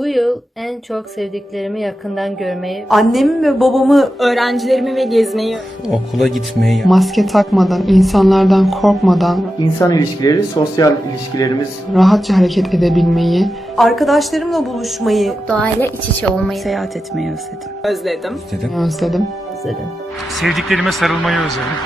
Bu yıl en çok sevdiklerimi yakından görmeyi Annemi ve babamı öğrencilerimi ve gezmeyi Okula gitmeyi, Maske takmadan, insanlardan korkmadan İnsan ilişkileri, sosyal ilişkilerimiz rahatça hareket edebilmeyi, arkadaşlarımla buluşmayı Doğayla iç içe olmayı Seyahat etmeyi özledim. özledim. dedim. özledim. özledim. Sevdiklerime sarılmayı özledim.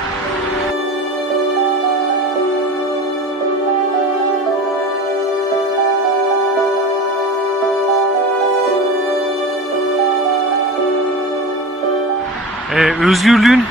Ee, özgürlüğün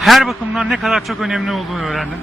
her bakımdan ne kadar çok önemli olduğunu öğrendim.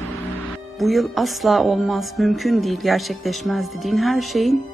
Bu yıl asla olmaz, mümkün değil, gerçekleşmez dediğin her şeyin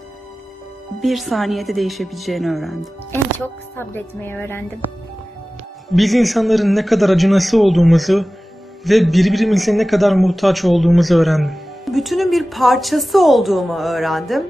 bir saniyede değişebileceğini öğrendim. en çok sabretmeyi öğrendim. Biz insanların ne kadar acınası olduğumuzu ve birbirimize ne kadar muhtaç olduğumuzu öğrendim. bütünün bir parçası olduğumu öğrendim.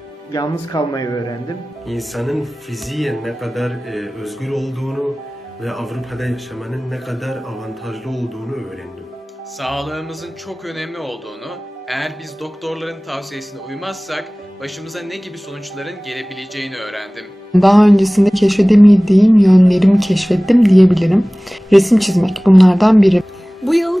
yalnız kalmayı öğrendim. insanın fiziğen ne kadar e, özgür olduğunu ve Avrupa'da yaşamanın ne kadar avantajlı olduğunu öğrendim. Sağlığımızın çok önemli olduğunu, eğer biz doktorların tavsiyesine uymazsak başımıza ne gibi sonuçların gelebileceğini öğrendim. Daha öncesinde keşfedemediğim yönlerimi keşfettim diyebilirim. Resim çizmek bunlardan biri. Bu yıl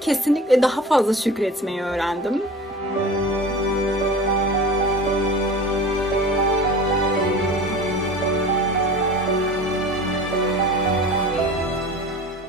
kesinlikle daha fazla şükretmeyi öğrendim.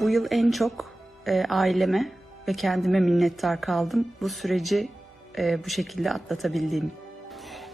Bu yıl en çok e, aileme ve kendime minnettar kaldım. Bu süreci e, bu şekilde atlatabildiğim.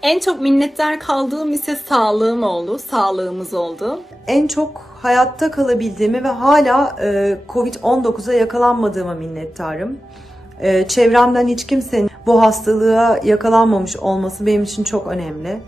En çok minnettar kaldığım ise sağlığım oldu, sağlığımız oldu. En çok hayatta kalabildiğimi ve hala e, Covid-19'a yakalanmadığıma minnettarım. E, çevremden hiç kimsenin bu hastalığa yakalanmamış olması benim için çok önemli.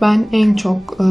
Ben en çok e,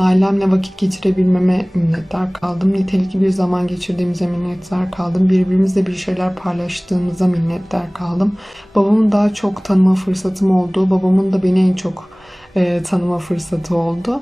ailemle vakit geçirebilmeme minnettar kaldım. Nitelikli bir zaman geçirdiğimize minnettar kaldım. Birbirimizle bir şeyler paylaştığımıza minnettar kaldım. Babamın daha çok tanıma fırsatım oldu. Babamın da beni en çok e, tanıma fırsatı oldu.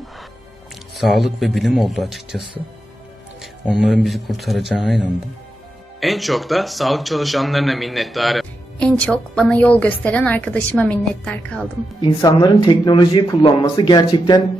Sağlık ve bilim oldu açıkçası. Onların bizi kurtaracağına inandım. En çok da sağlık çalışanlarına minnettarım. En çok bana yol gösteren arkadaşıma minnettar kaldım. İnsanların teknolojiyi kullanması gerçekten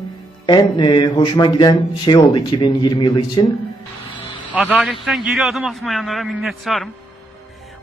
en e, hoşuma giden şey oldu 2020 yılı için. Adaletten geri adım atmayanlara minnettarım.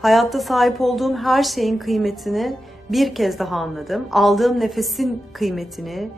Hayatta sahip olduğum her şeyin kıymetini bir kez daha anladım. Aldığım nefesin kıymetini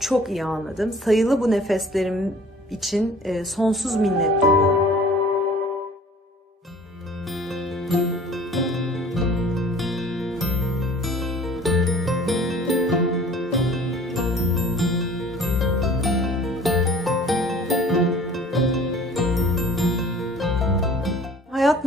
çok iyi anladım. Sayılı bu nefeslerim için e, sonsuz minnet duyuyorum.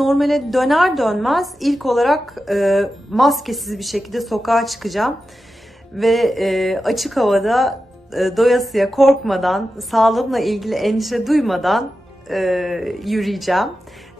Normale döner dönmez ilk olarak e, maskesiz bir şekilde sokağa çıkacağım ve e, açık havada e, doyasıya korkmadan, sağlığımla ilgili endişe duymadan e, yürüyeceğim.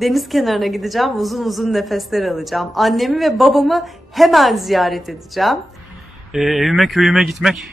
Deniz kenarına gideceğim, uzun uzun nefesler alacağım. Annemi ve babamı hemen ziyaret edeceğim. Ee, evime köyüme gitmek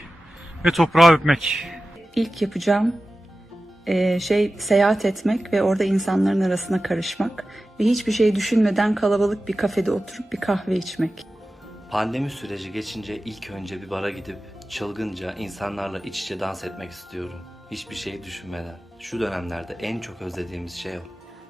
ve toprağı öpmek. İlk yapacağım e, şey seyahat etmek ve orada insanların arasına karışmak ve hiçbir şey düşünmeden kalabalık bir kafede oturup bir kahve içmek. Pandemi süreci geçince ilk önce bir bara gidip çılgınca insanlarla iç içe dans etmek istiyorum. Hiçbir şey düşünmeden. Şu dönemlerde en çok özlediğimiz şey o.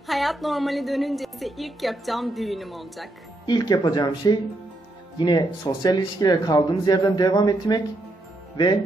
Hayat normale dönünce ise ilk yapacağım düğünüm olacak. İlk yapacağım şey yine sosyal ilişkilere kaldığımız yerden devam etmek ve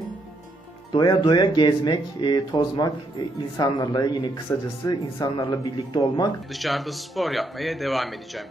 doya doya gezmek, e, tozmak, e, insanlarla yine kısacası insanlarla birlikte olmak. Dışarıda spor yapmaya devam edeceğim.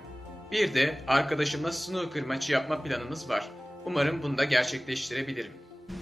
Bir de arkadaşımla snooker maçı yapma planımız var. Umarım bunu da gerçekleştirebilirim.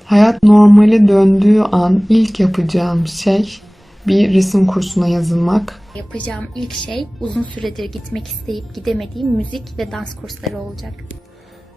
Hayat normale döndüğü an ilk yapacağım şey bir resim kursuna yazılmak. Yapacağım ilk şey uzun süredir gitmek isteyip gidemediğim müzik ve dans kursları olacak.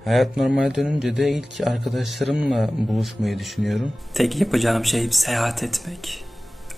Hayat normale dönünce de ilk arkadaşlarımla buluşmayı düşünüyorum. Tek yapacağım şey seyahat etmek.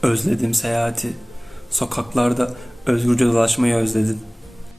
Özledim seyahati. Sokaklarda özgürce dolaşmayı özledim.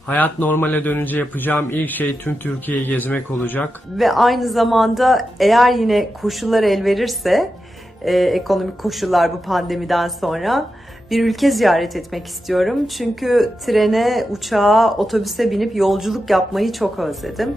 Hayat normale dönünce yapacağım ilk şey tüm Türkiye'yi gezmek olacak. Ve aynı zamanda eğer yine koşullar el verirse, e, ekonomik koşullar bu pandemiden sonra bir ülke ziyaret etmek istiyorum. Çünkü trene, uçağa, otobüse binip yolculuk yapmayı çok özledim.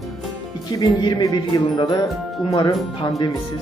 2021 yılında da umarım pandemisiz,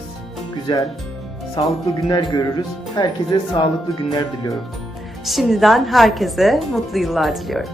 güzel, sağlıklı günler görürüz. Herkese sağlıklı günler diliyorum. Şimdiden herkese mutlu yıllar diliyorum.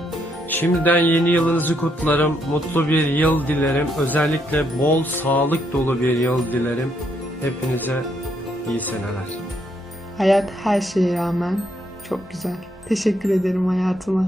Şimdiden yeni yılınızı kutlarım. Mutlu bir yıl dilerim. Özellikle bol sağlık dolu bir yıl dilerim. Hepinize iyi seneler. Hayat her şeye rağmen çok güzel. Teşekkür ederim hayatıma.